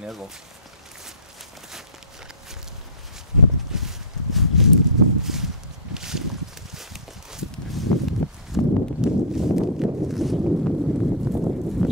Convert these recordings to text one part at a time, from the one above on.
snivel.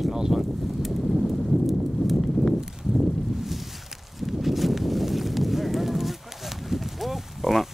Smells fun. Whoa, Hold on.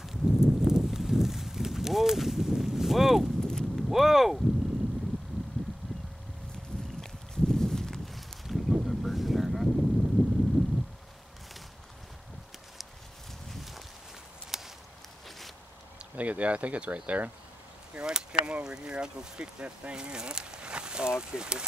whoa, whoa, whoa. that bird's in there or not. I think it, yeah, I think it's right there. Here, why don't you come over here? I'll go kick that thing out. Oh, I'll kick it.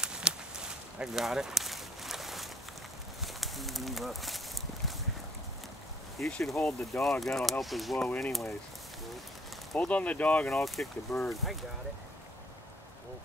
I got it. You Move up. You should hold the dog. That'll help as well anyways. Hold on the dog and I'll kick the bird. I got it. Oh.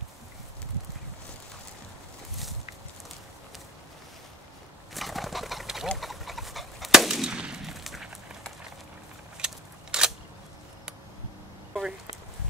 Over here.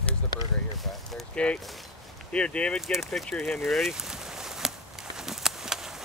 Here's the bird right here, Pat. There's Okay. Here, David, get a picture of him. You ready?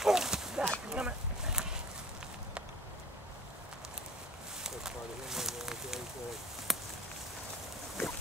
Oh, God, damn it.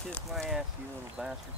Kiss my ass, you little bastard.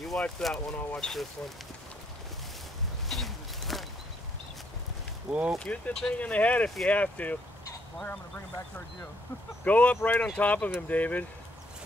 You watch that one, I'll watch this one. Whoa. Shoot the thing in the head if you have to. Well, here, I'm gonna bring him back towards you. Go up right on top of him, David.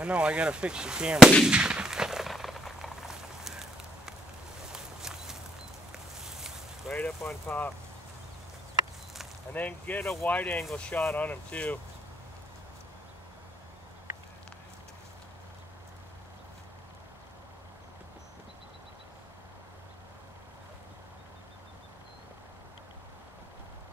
I know, I gotta fix your camera. Right up on top. And then get a wide angle shot on him too.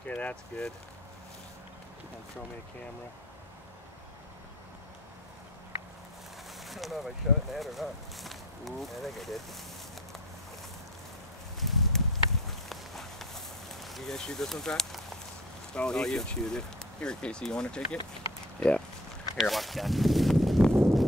Okay, that's good. And throw me a camera. I don't know if I shot it in the head or not. I think I did. You gonna shoot this one, Pat? Oh, he Oh, you. can shoot it. Here, Casey, you wanna take it? Yeah. Here, watch that.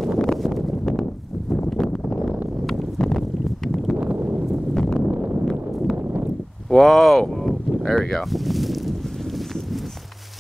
Whoa. There we go.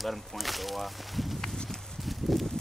Let him point for a while.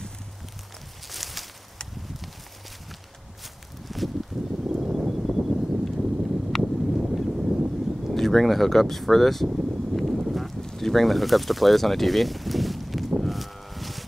You bring the hookups for this? Did you bring the hookups to play this on a TV? Uh,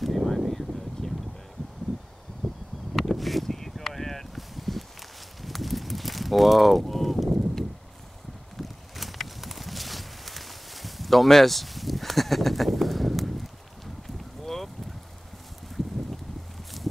they might be in the camera bag. Casey, go ahead. Whoa. Whoa. Don't miss. Whoop.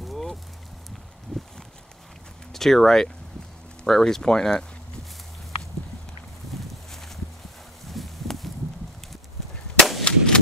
Whoop. It's to your right. Right where he's pointing at. Ow. Nice shot in the ass. and your ear off, I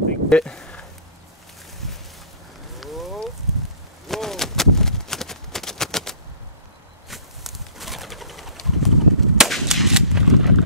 think. It- Whoa. Whoa.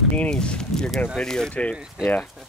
Beanies, you're gonna videotape. yeah.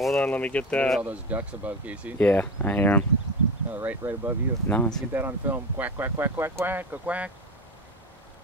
Hold on, let me get Look at all that. those ducks above Casey. Yeah, I hear them. Oh, right, right above you. No, it's Get that on film. Quack, quack, quack, quack, quack, quack, quack.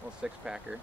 Little six packer.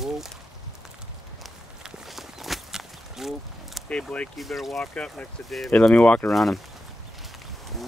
Whoa. Whoa. Hey Blake, you better walk up next to David. Here, let me walk around him.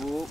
Whoop.